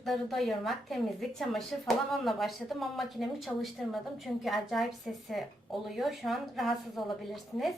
Çocukları doyurmak, temizlik, çamaşır falan onunla başladım ama makinemi çalıştırmadım çünkü acayip sesi oluyor. Şu an rahatsız olabilirsiniz.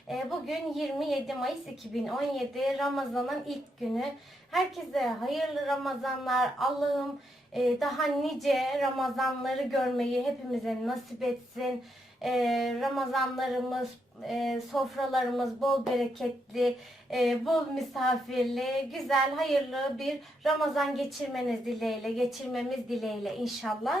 Ee, bugün 27 Mayıs 2017 Ramazan'ın ilk günü. Herkese hayırlı Ramazanlar. Allah'ım e, daha nice Ramazanları görmeyi hepimize nasip etsin. Ee, Ramazanlarımız, e, sofralarımız bol bereketli, e, bol misafirli, güzel, hayırlı bir Ramazan geçirmeniz dileğiyle, geçirmemiz dileğiyle inşallah.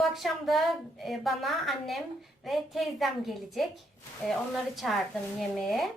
Bu akşam da e, bana annem ve teyzem gelecek. E, onları çağırdım yemeğe.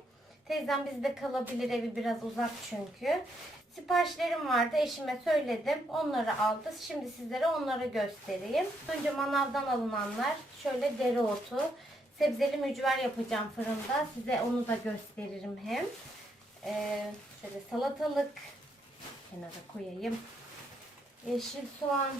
Teyzem bizde kalabilir, evi biraz uzak çünkü. Siparişlerim vardı, eşime söyledim. Onları aldı. Şimdi sizlere onları göstereyim. Önce manavdan alınanlar, şöyle dereotu, sebzeli mücver yapacağım fırında. Size onu da gösteririm hem. Ee, şöyle salatalık kenara koyayım. Yeşil soğan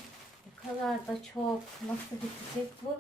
ne kadar da çok. Nasıl bitecek bu?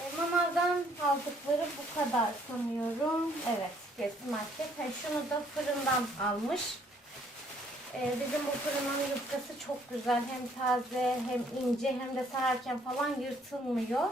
E, manavdan aldıkları bu kadar sanıyorum. Evet, Gezdi Market. Ha, şunu da fırından almış. E, bizim bu fırının yufkası çok güzel. Hem taze hem ince hem de sararken falan yırtılmıyor.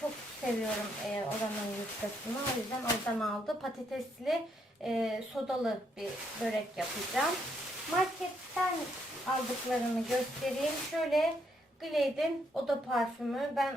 Çok seviyorum e, oranın yufkasını. O yüzden oradan aldı. Patatesli e, sodalı bir börek yapacağım. Marketten aldıklarını göstereyim. Şöyle Glade'in oda parfümü. Ben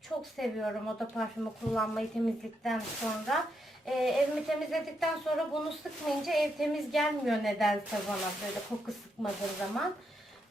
çok seviyorum oda parfümü kullanmayı temizlikten sonra. Ee, evimi temizledikten sonra bunu sıkmayınca ev temiz gelmiyor nedense bana böyle koku sıkmadığım zaman.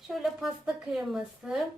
Şöyle pasta kreması, e,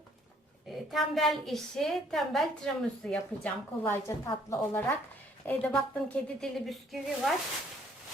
tembel işi, tembel tiramisu yapacağım kolayca tatlı olarak. Evde baktım kedi dili bisküvi var.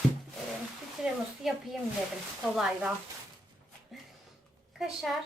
E, bir tiramisu yapayım dedim kolaydan. Kaşar,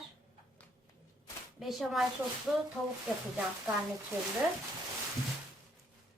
beşamel soslu tavuk yapacağım garnitürlü.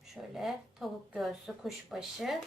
Şöyle tavuk göğsü, kuşbaşı.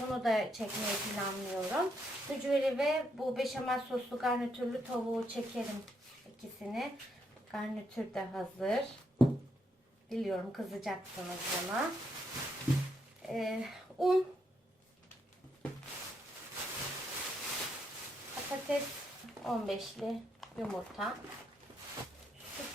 Bunu da çekmeyi planlıyorum. Mücveri ve bu beşamel soslu garnitürlü tavuğu çekerim ikisini. Garnitür de hazır. Biliyorum kızacaksınız bana. Ee, un. Patates 15'li yumurta. Süt.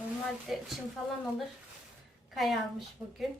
Normalde çim falan alır. Kayalmış bugün.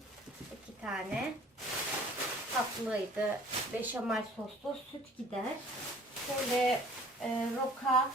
iki tane. Tatlıydı. Beşamel soslu süt gider. Şöyle e, roka,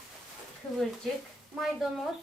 kıvırcık, maydanoz,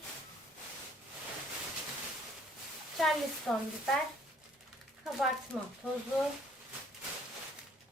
charleston biber, kabartma tozu,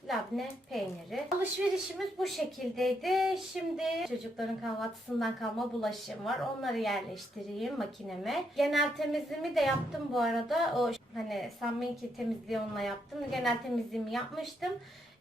labne peyniri. Alışverişimiz bu şekildeydi. Şimdi çocukların kahvaltısından kalma bulaşığım var. Onları yerleştireyim makineme. Genel temizliğimi de yaptım bu arada. O hani Samminki temizliği onunla yaptım. Genel temizliğimi yapmıştım.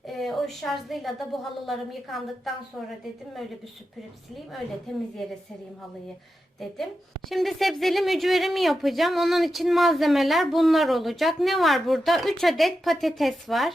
Ee, o şarjlıyla da bu halılarım yıkandıktan sonra dedim öyle bir süpürüp sileyim. Öyle temiz yere sereyim halıyı dedim. Şimdi sebzeli mücverimi yapacağım. Onun için malzemeler bunlar olacak. Ne var burada? 3 adet patates var.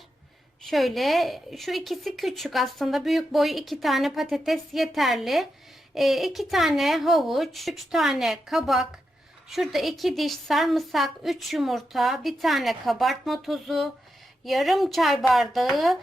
Şöyle şu ikisi küçük aslında büyük boyu iki tane patates yeterli. E, iki tane havuç, üç tane kabak, şurada iki diş sarımsak, üç yumurta, bir tane kabartma tozu, yarım çay bardağı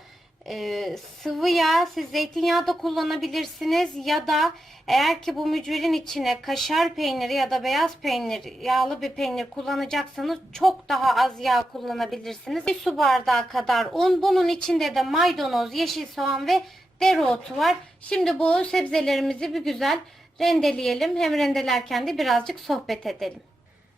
e, sıvı yağ. Siz zeytinyağı da kullanabilirsiniz ya da eğer ki bu mücverin içine kaşar peyniri ya da beyaz peynir, yağlı bir peynir kullanacaksanız çok daha az yağ kullanabilirsiniz. Bir su bardağı kadar un. Bunun içinde de maydanoz, yeşil soğan ve dereotu var. Şimdi bu sebzelerimizi bir güzel rendeleyelim. Hem rendelerken de birazcık sohbet edelim.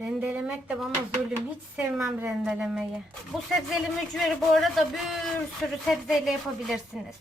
Rendelemek de bana zulüm. Hiç sevmem rendelemeyi. Bu sebzeli mücveri bu arada bir sürü sebzeyle yapabilirsiniz.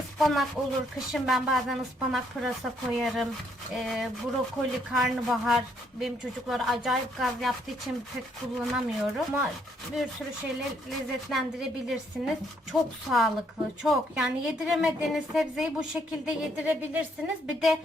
Ispanak olur. Kışın ben bazen ıspanak pırasa koyarım. Ee, brokoli, karnabahar. Benim çocuklar acayip gaz yaptığı için pek kullanamıyorum. Ama bir sürü şeyle lezzetlendirebilirsiniz. Çok sağlıklı. Çok. Yani yediremediğiniz sebzeyi bu şekilde yedirebilirsiniz. Bir de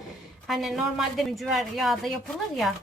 hani normalde mücver yağda yapılır ya.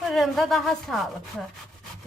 Fırında daha sağlıklı.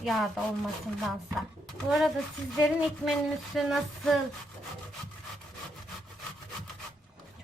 Yağda olmasındansa. Bu arada sizlerin ilk menüsü nasıl?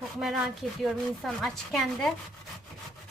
Çok merak ediyorum insan açken de.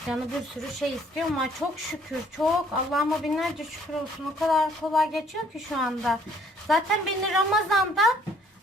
Canı bir sürü şey istiyor ama çok şükür çok Allah'ıma binlerce şükür olsun o kadar kolay geçiyor ki şu anda. Zaten beni Ramazan'da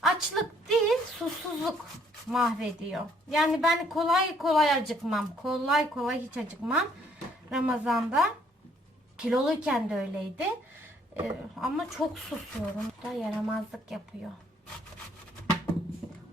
açlık değil susuzluk mahvediyor. Yani ben kolay kolay acıkmam. Kolay kolay hiç acıkmam. Ramazan'da kiloluyken de öyleydi. Ee, ama çok susuyorum. Da yaramazlık yapıyor.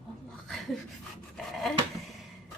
Allah.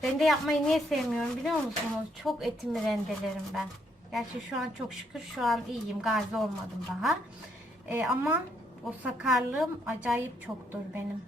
Rende yapmayı niye sevmiyorum biliyor musunuz? Çok etimi rendelerim ben. Gerçi şu an çok şükür şu an iyiyim. Gazi olmadım daha. Ee, ama o sakarlığım acayip çoktur benim.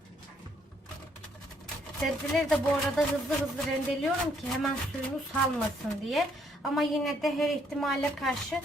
Sebzeleri de bu arada hızlı hızlı rendeliyorum ki hemen suyunu salmasın diye. Ama yine de her ihtimale karşı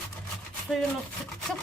suyunu sıkıp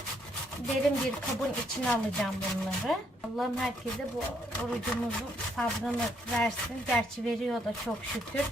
derin bir kabın içine alacağım bunları. Allah'ım herkese bu orucumuzun sabrını versin. Gerçi veriyor da çok şükür.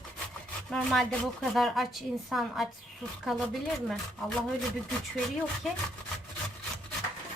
Normalde bu kadar aç insan aç sus kalabilir mi? Allah öyle bir güç veriyor ki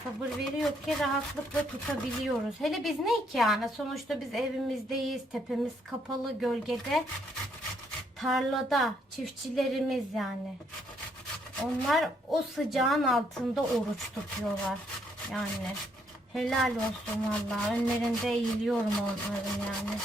sabır veriyor ki rahatlıkla tutabiliyoruz. Hele biz ne ki yani? Sonuçta biz evimizdeyiz, tepemiz kapalı, gölgede, tarlada, çiftçilerimiz yani. Onlar o sıcağın altında oruç tutuyorlar. Yani helal olsun valla. Önlerinde eğiliyorum onların yani.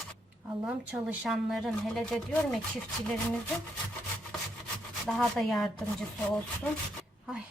Allah'ım çalışanların hele de diyorum ya çiftçilerimizin daha da yardımcısı olsun. Ay,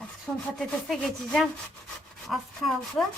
artık son patatese geçeceğim. Az kaldı.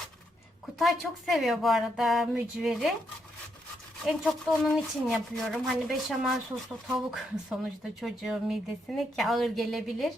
Kutay çok seviyor bu arada mücveri. En çok da onun için yapıyorum. Hani beşamel soslu tavuk sonuçta çocuğun midesine ki ağır gelebilir.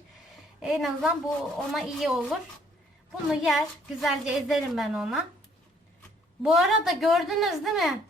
En azından bu ona iyi olur. Bunu yer. Güzelce ezerim ben ona. Bu arada gördünüz değil mi?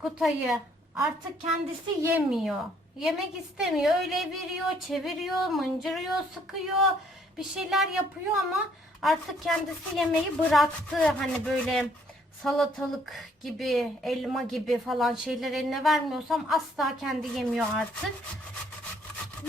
Kutayı. Artık kendisi yemiyor. Yemek istemiyor. Öyle veriyor, çeviriyor, mıncırıyor, sıkıyor. Bir şeyler yapıyor ama artık kendisi yemeği bıraktı. Hani böyle salatalık gibi, elma gibi falan şeyler eline vermiyorsam asla kendi yemiyor artık.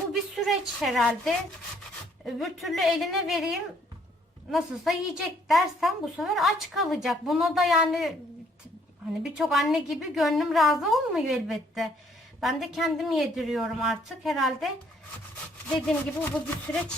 Bu bir süreç herhalde. Öbür türlü eline vereyim nasılsa yiyecek dersem bu sefer aç kalacak. Buna da yani hani birçok anne gibi gönlüm razı olmuyor elbette. Ben de kendim yediriyorum artık herhalde. Dediğim gibi bu bir süreç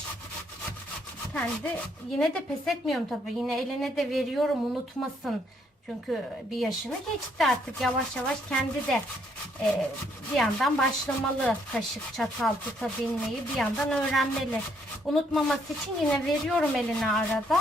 kendi yine de pes etmiyorum tabii. Yine eline de veriyorum unutmasın. Çünkü bir yaşını geçti artık yavaş yavaş kendi de e, bir yandan başlamalı kaşık çatal tutabilmeyi bir yandan öğrenmeli. Unutmaması için yine veriyorum eline arada.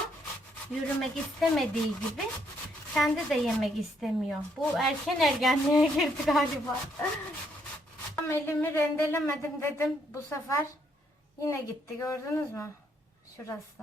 Yürümek istemediği gibi kendi de yemek istemiyor. Bu erken ergenliğe girdi galiba. Elimi rendelemedim dedim bu sefer yine gitti gördünüz mü? Şurası.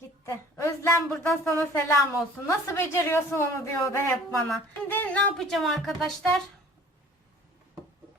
Gitti. Özlem buradan sana selam olsun. Nasıl beceriyorsun onu diyor da hep bana. Şimdi ne yapacağım arkadaşlar?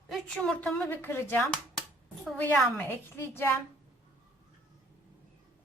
3 yumurtamı bir kıracağım. Sıvı yağımı ekleyeceğim.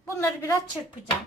Bunları biraz çırpacağım.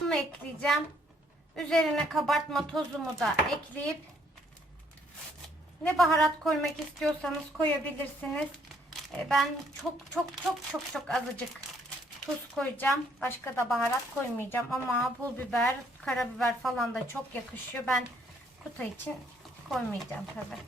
Bunu ekleyeceğim. Üzerine kabartma tozumu da ekleyip ne baharat koymak istiyorsanız koyabilirsiniz. Ee, Ben çok çok çok çok çok azıcık tuz koyacağım. Başka da baharat koymayacağım ama pul biber, karabiber falan da çok yakışıyor. Ben kutu için koymayacağım tabi.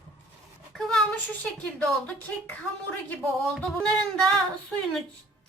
Kıvamı şu şekilde oldu. Kek hamuru gibi oldu. Bunların da suyunu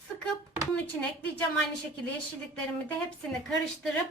sıkıp bunun içine ekleyeceğim. Aynı şekilde yeşilliklerimi de hepsini karıştırıp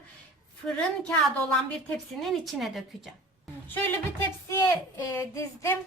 fırın kağıdı olan bir tepsinin içine dökeceğim. Şöyle bir tepsiye e, dizdim.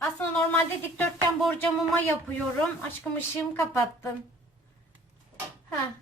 Aslında normalde dikdörtgen borcamıma yapıyorum. Aşkım ışığımı kapattın. Ha.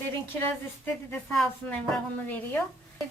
Derin kiraz istedi de sağ olsun Emrah onu veriyor.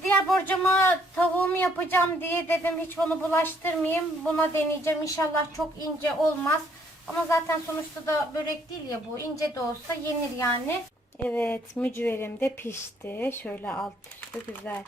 Diğer borcama tavuğumu yapacağım diye dedim hiç onu bulaştırmayayım. Buna deneyeceğim. İnşallah çok ince olmaz. Ama zaten sonuçta da börek değil ya bu. İnce de olsa yenir yani. Evet mücverim de pişti. Şöyle alt üstü güzel.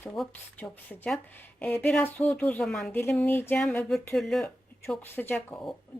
İşte ups çok sıcak. Ee, biraz soğuduğu zaman dilimleyeceğim. Öbür türlü çok sıcak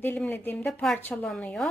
dilimlediğimde parçalanıyor.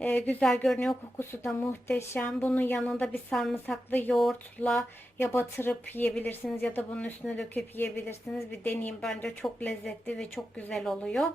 Ee, güzel görünüyor. Kokusu da muhteşem. Bunun yanında bir sarımsaklı yoğurtla ya batırıp yiyebilirsiniz ya da bunun üstüne döküp yiyebilirsiniz. Bir deneyin. Bence çok lezzetli ve çok güzel oluyor.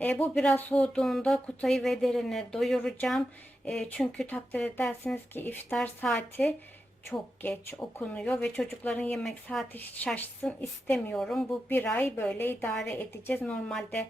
Ee, bu biraz soğuduğunda kutayı ve derini doyuracağım. Ee, çünkü takdir edersiniz ki iftar saati çok geç okunuyor ve çocukların yemek saati şaşsın istemiyorum. Bu bir ay böyle idare edeceğiz. Normalde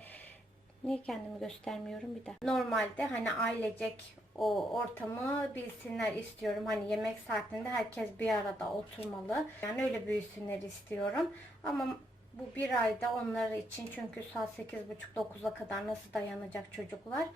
niye kendimi göstermiyorum bir daha. Normalde hani ailecek o ortamı bilsinler istiyorum. Hani yemek saatinde herkes bir arada oturmalı. Yani öyle büyüsünler istiyorum. Ama bu bir ayda onlar için çünkü saat 8.30-9'a kadar nasıl dayanacak çocuklar?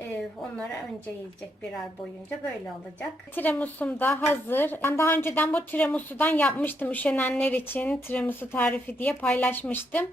Ee, onlara önce yiyecek bir ay boyunca böyle olacak. Tiramisum da hazır. Ben daha önceden bu tiramisu'dan yapmıştım üşenenler için tiramisu tarifi diye paylaşmıştım.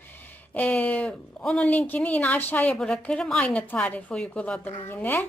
Ee, onun linkini yine aşağıya bırakırım. Aynı tarifi uyguladım yine.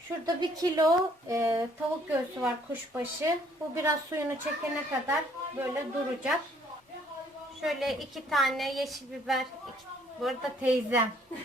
Şurada bir kilo e, tavuk göğsü var kuşbaşı. Bu biraz suyunu çekene kadar böyle duracak. Şöyle iki tane yeşil biber. Iki, bu arada teyzem.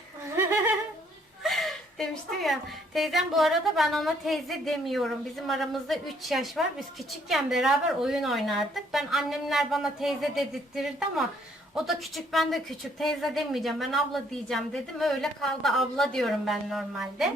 Demiştim ya. Teyzem bu arada ben ona teyze demiyorum. Bizim aramızda 3 yaş var. Biz küçükken beraber oyun oynardık. Ben annemler bana teyze dedirttirirdi ama o da küçük ben de küçük. Teyze demeyeceğim ben abla diyeceğim dedim. Öyle kaldı abla diyorum ben normalde.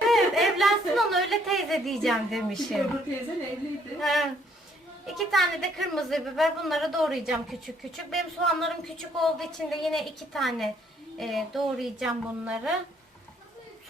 Evet evlensin onu öyle teyze diyeceğim demişim. Öbür teyzen evliydi. He. İki tane de kırmızı biber. Bunları doğrayacağım küçük küçük. Benim soğanlarım küçük olduğu için de yine iki tane e, doğrayacağım bunları.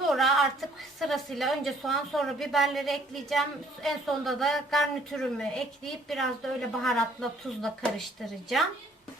Sonra artık sırasıyla önce soğan sonra biberleri ekleyeceğim. En sonunda da garnitürümü ekleyip biraz da öyle baharatla tuzla karıştıracağım.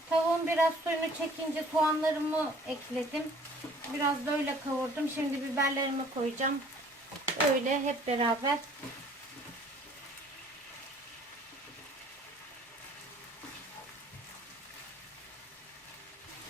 Tavuğun biraz suyunu çekince soğanlarımı ekledim. Biraz böyle kavurdum. Şimdi biberlerimi koyacağım. Öyle hep beraber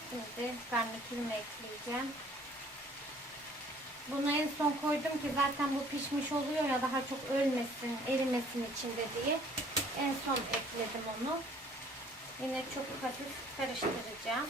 Şimdi garnitürümü ekleyeceğim. Bunu en son koydum ki zaten bu pişmiş oluyor ya daha çok ölmesin, erimesin içinde diye. En son ekledim onu. Yine çok hafif karıştıracağım.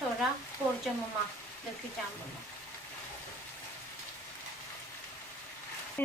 Sonra borcamıma dökeceğim bunu.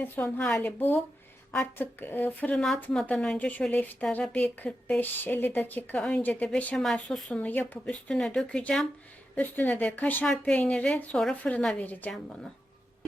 En son hali bu. Artık e, fırına atmadan önce şöyle iftara bir 45-50 dakika önce de beşamel sosunu yapıp üstüne dökeceğim. Üstüne de kaşar peyniri sonra fırına vereceğim bunu.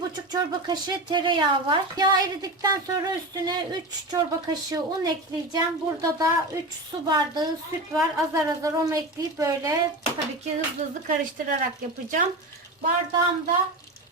Buçuk çorba kaşığı tereyağı var. Yağ eridikten sonra üstüne 3 çorba kaşığı un ekleyeceğim. Burada da 3 su bardağı süt var. Azar azar onu ekleyip böyle tabii ki hızlı hızlı karıştırarak yapacağım. Bardağım da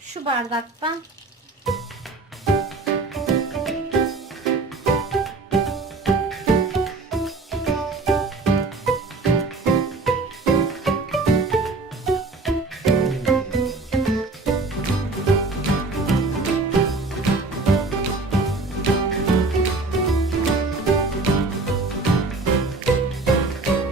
şu bardaktan.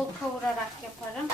Bol kavurarak yaparım.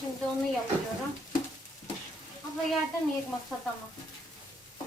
Şimdi onu yapıyorum. Abla yerde mi yiyek masada mı?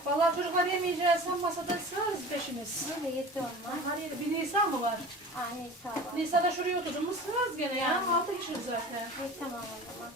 Vallahi çocuklar yemeyeceğiz. Sen masada sığarız peşimiz. Öyle yedi onlar. Yerde bir Nisan mı var? Aa Nisa var. Nisa'da şuraya oturdum. Sığarız gene ya. Altı kişiyiz zaten. İyi tamam o zaman.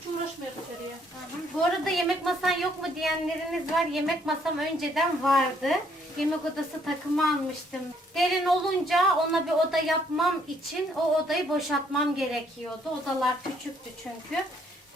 Hiç içeriye. Aha. Bu arada yemek masan yok mu diyenleriniz var. Yemek masam önceden vardı. Yemek odası takımı almıştım. Derin olunca ona bir oda yapmam için o odayı boşaltmam gerekiyordu. Odalar küçüktü çünkü.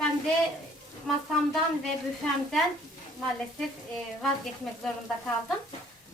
Ben de masamdan ve büfemden maalesef e, vazgeçmek zorunda kaldım.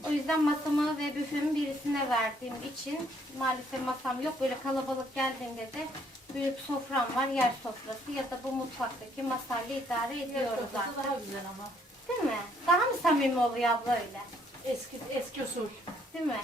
O yüzden masamı ve büfemi birisine verdiğim için maalesef masam yok. Böyle kalabalık geldiğinde de büyük sofram var, yer sofrası ya da bu mutfaktaki masayla idare ediyoruz artık. daha güzel ama. Değil mi? Daha mı samimi oluyor abla öyle? Eski eski usul. Değil mi?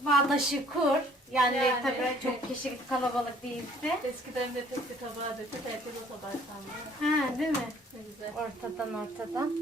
Bağdaşı kur. Yani, Yani. tabii çok kişi kalabalık değilse. Eskiden de tepsi tabağı döküp herkes o tabağı sandı. Ha, değil mi? Ne güzel. Ortadan ortadan.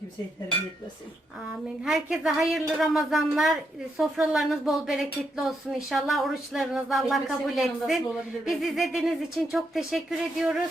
Kimseyi terbiye etmesin. Amin. Herkese hayırlı Ramazanlar. Sofralarınız bol bereketli olsun inşallah. Oruçlarınız Allah Ekmek kabul etsin. nasıl olabilir Biz belki? izlediğiniz için çok teşekkür ediyoruz.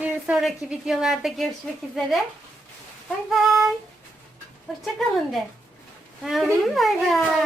Bir sonraki videolarda görüşmek üzere. Bay bay. Hoşçakalın de. Bay bay.